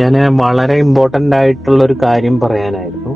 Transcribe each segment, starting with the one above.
ഞാൻ വളരെ ഇമ്പോർട്ടന്റ് ആയിട്ടുള്ള ഒരു കാര്യം പറയാനായിരുന്നു.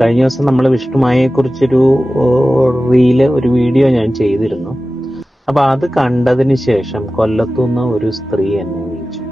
കഴിഞ്ഞ ദിവസം നമ്മൾ വിഷ്ണുമായെ കുറിച്ചൊരു റീൽ ഒരു വീഡിയോ ഞാൻ ചെയ്തിരുന്നു. അപ്പൊ അത് കണ്ടതിന് ശേഷം കൊല്ലത്തുനിന്ന് ഒരു സ്ത്രീ എന്നെ വിളിച്ചു.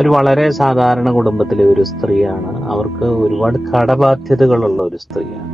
ഒരു വളരെ സാധാരണ കുടുംബത്തിലെ ഒരു സ്ത്രീയാണ്. അവർക്ക് ഒരുപാട് കടബാധ്യതകളുള്ള ഒരു സ്ത്രീയാണ്.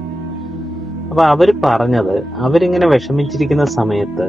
അപ്പൊ അവർ പറഞ്ഞത് അവരിങ്ങനെ വിഷമിച്ചിരിക്കുന്ന സമയത്ത്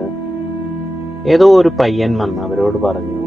ഏതോ ഒരു പയ്യൻ വന്ന് അവരോട് പറഞ്ഞു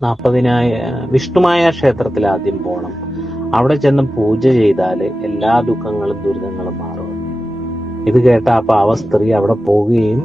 ഉം, നാപ്പതിനായ വിഷ്ണുമായ ക്ഷേത്രത്തിൽ ആദ്യം പോകണം അവിടെ ചെന്ന് പൂജ ചെയ്താൽ എല്ലാ ദുഃഖങ്ങളും ദുരിതങ്ങളും മാറും. ഇത് കേട്ട ആ പാവ സ്ത്രീ അവിടെ പോവുകയും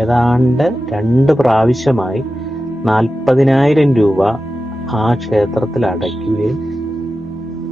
ഏതാണ്ട് രണ്ട് പ്രാവശ്യമായി നാൽപ്പതിനായിരം രൂപ ആ ക്ഷേത്രത്തിൽ അടയ്ക്കുകയും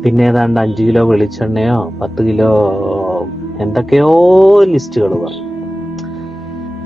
പിന്നെ ഏതാണ്ട് അഞ്ച് കിലോ വെളിച്ചെണ്ണയോ പത്ത് കിലോ എന്തൊക്കെയോ ലിസ്റ്റുകൾ പറഞ്ഞു.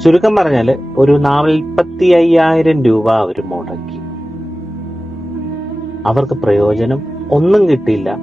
ചുരുക്കം പറഞ്ഞാൽ ഒരു നാൽപ്പത്തി അയ്യായിരം രൂപ അവർ മുടക്കി. അവർക്ക് പ്രയോജനം ഒന്നും കിട്ടിയില്ല.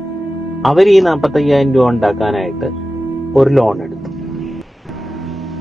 അവർ ഈ നാൽപ്പത്തി അയ്യായിരം രൂപ ഉണ്ടാക്കാനായിട്ട് ഒരു ലോൺ എടുത്തു.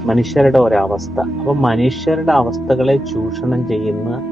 മനുഷ്യരുടെ ഒരവസ്ഥ. അപ്പൊ മനുഷ്യരുടെ അവസ്ഥകളെ ചൂഷണം ചെയ്യുന്ന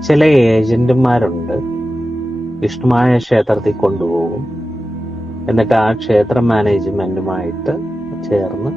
ചില ഏജന്റുമാരുണ്ട്. വിഷ്ണുമായ ക്ഷേത്രത്തിൽ കൊണ്ടുപോകും. എന്നിട്ട് ആ ക്ഷേത്ര മാനേജ്മെന്റുമായിട്ട് ചേർന്ന്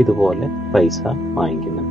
ഇതുപോലെ പൈസ വാങ്ങിക്കുന്നു.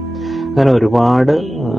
അങ്ങനെ ഒരുപാട് ആ,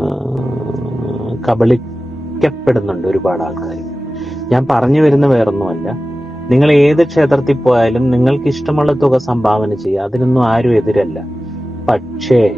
കബളിക്കപ്പെടുന്നുണ്ട് ഒരുപാട് ആൾക്കാർ ഞാൻ പറഞ്ഞു വരുന്ന വേറൊന്നുമല്ല. നിങ്ങൾ ഏത് ക്ഷേത്രത്തിൽ പോയാലും നിങ്ങൾക്ക് ഇഷ്ടമുള്ള തുക സംഭാവന ചെയ്യുക. അതിനൊന്നും ആരും എതിരല്ല. പക്ഷേ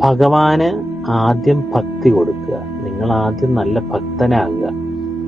ഭഗവാന് ആദ്യം ഭക്തി കൊടുക്കുക. നിങ്ങൾ ആദ്യം നല്ല ഭക്തനാകുക.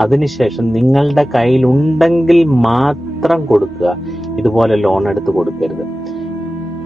അതിനുശേഷം നിങ്ങളുടെ കയ്യിൽ ഉണ്ടെങ്കിൽ മാത്രം കൊടുക്കുക. ഇതുപോലെ ലോൺ എടുത്ത് കൊടുക്കരുത്.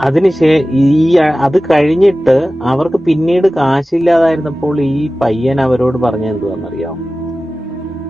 അതിനുശേ ഈ അത് കഴിഞ്ഞിട്ട് അവർക്ക് പിന്നീട് കാശില്ലാതായിരുന്നപ്പോൾ ഈ പയ്യൻ അവരോട് പറഞ്ഞ എന്തുവാന്നറിയാം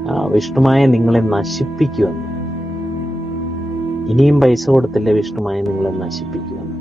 ആ, വിഷ്ണുമായ നിങ്ങളെ നശിപ്പിക്കുമെന്ന്. ഇനിയും പൈസ കൊടുത്തില്ല വിഷ്ണുമായ നിങ്ങളെ നശിപ്പിക്കുമെന്ന്.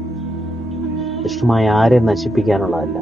വിഷ്ണുമായ ആരെ നശിപ്പിക്കാനുള്ളതല്ല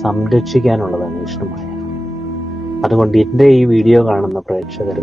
സംരക്ഷിക്കാനുള്ളതാണ് വിഷ്ണുമായ. അതുകൊണ്ട് എന്റെ ഈ വീഡിയോ കാണുന്ന പ്രേക്ഷകർ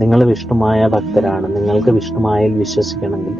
നിങ്ങൾ വിഷ്ണുമായ ഭക്തരാണ് നിങ്ങൾക്ക് വിഷ്ണുമായയിൽ വിശ്വസിക്കണമെങ്കിൽ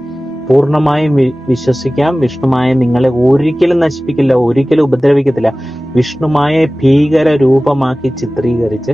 പൂർണമായും വിശ്വസിക്കാം. വിഷ്ണുമായ നിങ്ങളെ ഒരിക്കലും നശിപ്പിക്കില്ല ഒരിക്കലും ഉപദ്രവിക്കത്തില്ല. വിഷ്ണുമായ ഭീകര രൂപമാക്കി ചിത്രീകരിച്ച്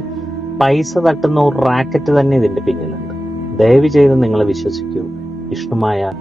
പൈസ തട്ടുന്ന ഒരു റാക്കറ്റ് തന്നെ ഇതിന്റെ പിന്നിലുണ്ട്. ദയവ് ചെയ്ത് നിങ്ങൾ വിശ്വസിക്കൂ. വിഷ്ണുമായ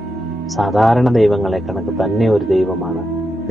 സാധാരണ ദൈവങ്ങളെ കണക്ക് തന്നെ ഒരു ദൈവമാണ്.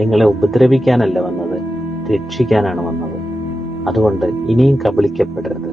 നിങ്ങളെ ഉപദ്രവിക്കാനല്ല വന്നത് രക്ഷിക്കാനാണ് വന്നത്. അതുകൊണ്ട് ഇനിയും കബളിക്കപ്പെടരുത്.